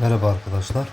Merhaba arkadaşlar.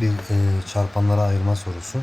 Bir e, çarpanlara ayırma sorusu.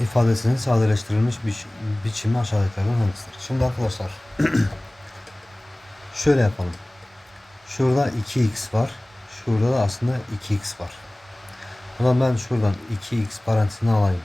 İfadesinin sadeleştirilmiş biç, biçimi aşağıdakilerden hangisidir? Şimdi arkadaşlar şöyle yapalım. Şurada 2x var. Şurada da aslında 2x var. O zaman ben şuradan 2x parantezini alayım.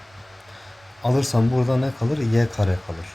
Alırsam burada ne kalır? y kare kalır.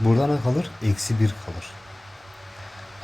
Burada ne kalır? Eksi 1 kalır.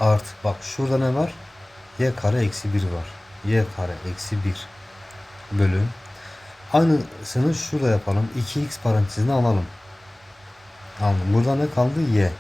Artı bak şurada ne var? Y kare eksi 1 var. y kare eksi 1 bölü. Aynısını şurada yapalım. 2x parantezini alalım. Aldım. Burada ne kaldı? y.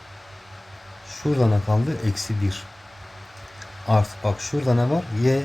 Şurada ne kaldı? Eksi 1. Artı bak şurada ne var? y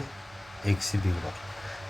eksi 1 var.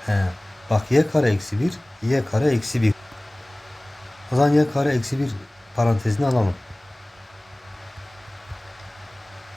He. Bak y kare eksi 1, y kare eksi 1. O zaman y kare eksi 1 parantezini alalım.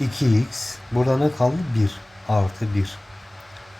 2x burada ne kaldı? 1 artı 1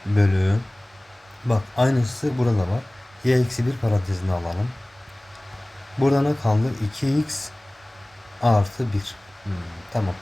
bölü bak aynısı burada var. y eksi 1 parantezini alalım. Burada ne kaldı? 2x artı 1. Hmm, tamam.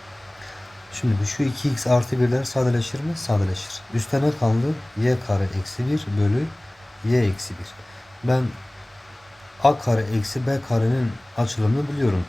Şimdi şu 2x artı 1'ler sadeleşir mi? Sadeleşir. Üstte ne kaldı? y kare eksi 1 bölü y eksi 1. Ben a kare eksi b karenin açılımını biliyorum.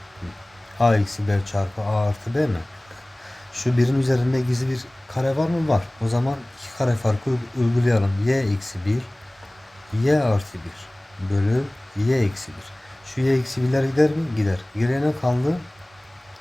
a eksi b çarpı a artı b mi? Şu birin üzerinde gizli bir kare var mı? Var. O zaman iki kare farkı uy- uygulayalım. y eksi 1 y artı 1 bölü y eksi 1. Şu y eksi 1'ler gider mi? Gider. Geriye ne kaldı?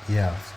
y artı